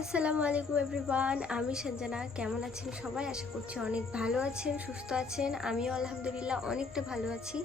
আসসালামু আলাইকুম এভরিওয়ান, আমি সঞ্জনা কেমন আছেন সবাই? আশা করছি অনেক ভালো আছেন, সুস্থ আছেন। আমিও আলহামদুলিল্লাহ অনেকটা ভালো আছি,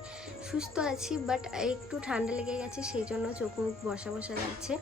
সুস্থ আছি বাট একটু ঠান্ডা লেগে গেছে, সেই জন্য চোখ মুখ বসা বসা লাগছে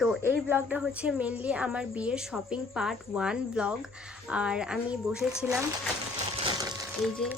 তো এই ব্লগটা হচ্ছে মেনলি আমার বিয়ের শপিং পার্ট ওয়ান ব্লগ আর আমি বসেছিলাম, এই যে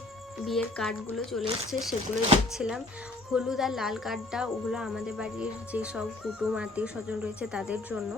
বিয়ের কার্ডগুলো চলে এসছে, সেগুলোই দেখছিলাম। হলুদ আর লাল কার্ডটা, ওগুলো আমাদের বাড়ির যে সব কুটুম, আত্মীয় স্বজন রয়েছে তাদের জন্য।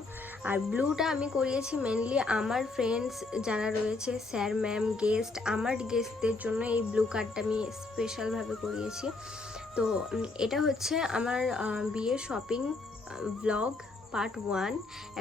আর ব্লুটা আমি করিয়েছি মেনলি আমার ফ্রেন্ডস যারা রয়েছে স্যার ম্যাম গেস্ট আমার গেস্টদের জন্য এই ব্লু কার্ডটা আমি স্পেশালভাবে করিয়েছি। তো এটা হচ্ছে আমার বিয়ের শপিং ব্লগ পার্ট ওয়ান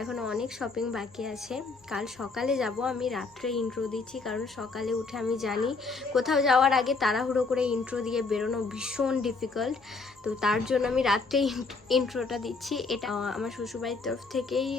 এখন অনেক শপিং বাকি আছে। কাল সকালে যাব আমি, রাত্রে ইন্ট্রো দিচ্ছি, কারণ সকালে উঠে আমি জানি, কোথাও যাওয়ার আগে তাড়াহুড়ো করে ইন্ট্রো দিয়ে বেরোনো ভীষণ ডিফিকাল্ট তো তার জন্য আমি রাত্রে ইন্ট্রোটা দিচ্ছি। এটা আমার শ্বশুরবাড়ির তরফ থেকেই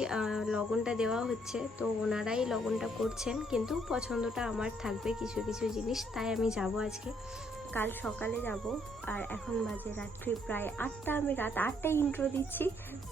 লগনটা দেওয়া হচ্ছে। তো ওনারাই লগনটা করছেন, কিন্তু পছন্দটা আমার থাকবে কিছু কিছু জিনিস, তাই আমি যাব আজকে। কাল সকালে যাব, আর এখন বাজে রাত্রি প্রায় আটটা, আমি রাত আটটায় ইন্ট্রো দিচ্ছি।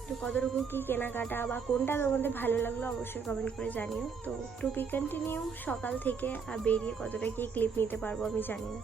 তো কতটুকু কী কেনাকাটা বা কোনটা তোমাদের ভালো লাগল অবশ্যই কমেন্ট করে জানিও। তো টু বি কন্টিনিউ সকাল থেকে আর বেরিয়ে কতটা কী ক্লিপ নিতে পারব আমি জানি না।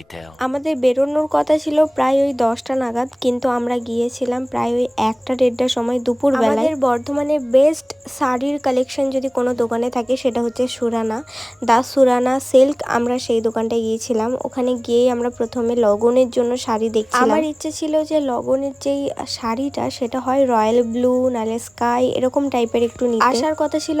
আমাদের বেরোনোর কথা ছিল প্রায় ওই দশটা নাগাদ কিন্তু আমরা গিয়েছিলাম প্রায় ওই একটা দেড়টার সময় দুপুর আমাদের বর্ধমানে বেস্ট শাড়ির কালেকশন যদি কোনো দোকানে থাকে সেটা হচ্ছে সুরানা। দা সুরানা সিল্ক আমরা সেই দোকানটায় গিয়েছিলাম। ওখানে গিয়েই আমরা প্রথমে লগনের জন্য শাড়ি দেখছিলাম। আমার ইচ্ছে ছিল যে লগনের যেই শাড়িটা সেটা হয় রয়্যাল ব্লু নালে স্কাই এরকম টাইপের একটু নিতে। আসার কথা ছিল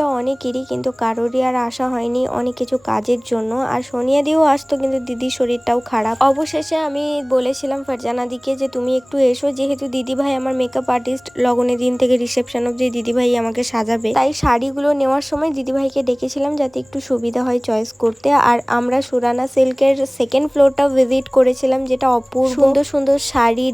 অনেকেরই কিন্তু কারোরই আর আসা হয়নি। অনেক কিছু কাজের জন্য। আর সোনিয়া দিও আসতো কিন্তু দিদির শরীরটাও খারাপ। অবশেষে আমি বলেছিলাম ফারজানা দিকে যে তুমি একটু এসো যেহেতু দিদি ভাই আমার মেকআপ আর্টিস্ট লগনের দিন থেকে রিসেপশন অবধি দিদি ভাই আমাকে সাজাবে। তাই শাড়িগুলো নেওয়ার সময় দিদি ভাইকে ডেকেছিলাম যাতে একটু সুবিধা হয় চয়েস করতে। আর আমরা সুরানা সিল্কের সেকেন্ড ফ্লোরটা ভিজিট করেছিলাম যেটা অপূর্ব। সুন্দর সুন্দর শাড়ি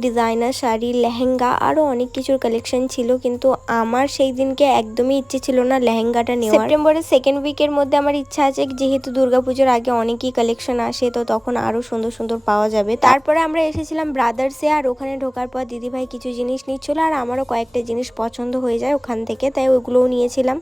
ডিজাইনার শাড়ি লেহেঙ্গা আরও অনেক কিছুর কালেকশন ছিল কিন্তু আমার সেই দিনকে একদমই ইচ্ছে ছিল না লেহেঙ্গাটা নেওয়ার। সেপ্টেম্বরের সেকেন্ড উইকের মধ্যে আমার ইচ্ছা আছে যেহেতু দুর্গাপুজোর আগে অনেকই কালেকশন আসে, তো তখন আরও সুন্দর সুন্দর পাওয়া যাবে। তারপরে আমরা এসেছিলাম ব্রাদার্সে আর ওখানে ঢোকার পর দিদিভাই কিছু জিনিস নিচ্ছিল, আর আমারও কয়েকটা জিনিস পছন্দ হয়ে যায় ওখান থেকে, তাই ওগুলোও নিয়েছিলাম।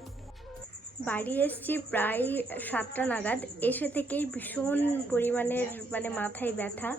বাড়ি এসছি প্রায় সাতটা নাগাদ, এসে থেকেই ভীষণ পরিমাণের মানে মাথায় ব্যথা।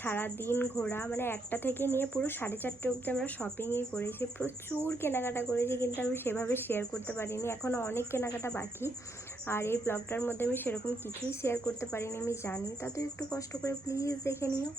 সারা দিন ঘোরা মানে একটা থেকে নিয়ে পুরো সাড়ে চারটে অবধি আমরা শপিংই করেছি। প্রচুর কেনাকাটা করেছি, কিন্তু আমি সেভাবে শেয়ার করতে পারিনি। এখনও অনেক কেনাকাটা বাকি। আর এই ব্লগটার মধ্যে আমি সেরকম কিছুই শেয়ার করতে পারিনি, আমি জানি। তাতে একটু কষ্ট করে প্লিজ দেখে নিও।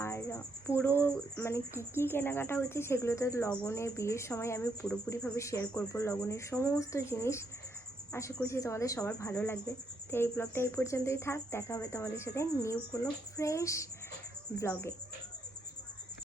আর পুরো মানে কী কী কেনাকাটা হচ্ছে সেগুলো তো লগনের বিয়ের সময় আমি পুরোপুরিভাবে শেয়ার করব। লগনের সমস্ত জিনিস। আশা করছি তোমাদের সবার ভালো লাগবে। তো এই ব্লগটা এই পর্যন্তই থাক। দেখা হবে তোমাদের সাথে নিউ কোনো ফ্রেশ ব্লগে